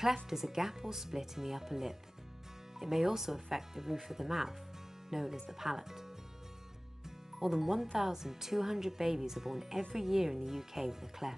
cleft is a gap or split in the upper lip. It may also affect the roof of the mouth, known as the palate. More than 1,200 babies are born every year in the UK with a cleft.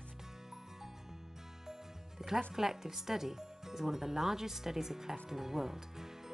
The Cleft Collective study is one of the largest studies of cleft in the world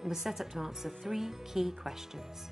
and was set up to answer three key questions.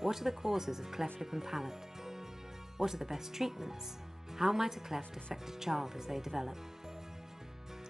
What are the causes of cleft lip and palate? What are the best treatments? How might a cleft affect a child as they develop?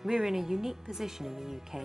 We are in a unique position in the UK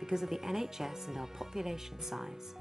because of the NHS and our population size.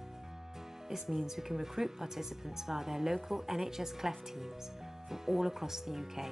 This means we can recruit participants via their local NHS cleft teams from all across the UK.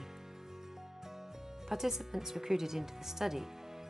Participants recruited into the study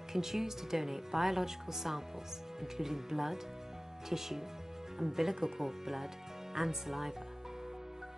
can choose to donate biological samples, including blood, tissue, umbilical cord blood, and saliva.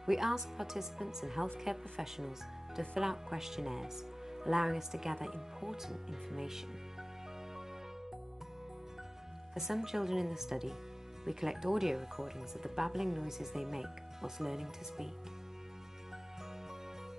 We ask participants and healthcare professionals to fill out questionnaires, allowing us to gather important information. For some children in the study, we collect audio recordings of the babbling noises they make whilst learning to speak.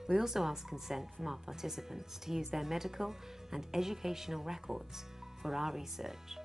We also ask consent from our participants to use their medical and educational records for our research.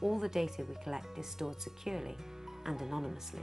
All the data we collect is stored securely and anonymously.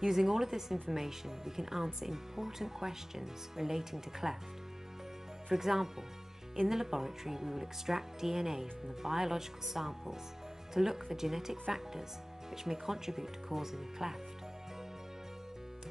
Using all of this information, we can answer important questions relating to cleft. For example, in the laboratory we will extract DNA from the biological samples to look for genetic factors which may contribute to causing a cleft.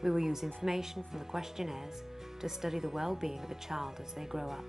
We will use information from the questionnaires to study the well-being of a child as they grow up.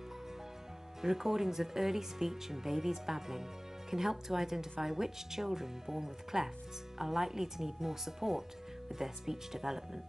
The recordings of early speech and babies babbling can help to identify which children born with clefts are likely to need more support with their speech development.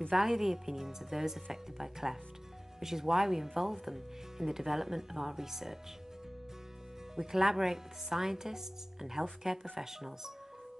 We value the opinions of those affected by cleft, which is why we involve them in the development of our research. We collaborate with scientists and healthcare professionals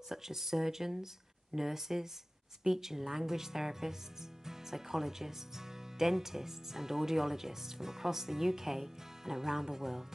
such as surgeons, nurses, speech and language therapists, psychologists, dentists and audiologists from across the UK and around the world.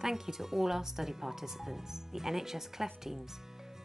Thank you to all our study participants, the NHS Cleft teams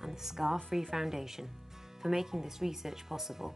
and the Scar Free Foundation for making this research possible.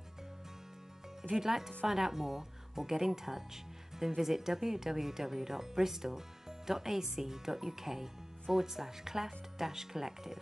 If you'd like to find out more or get in touch, then visit www.bristol.ac.uk forward slash cleft dash collective.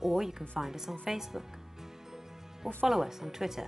Or you can find us on Facebook. Or follow us on Twitter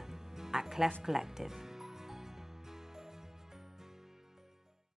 at Cleft Collective.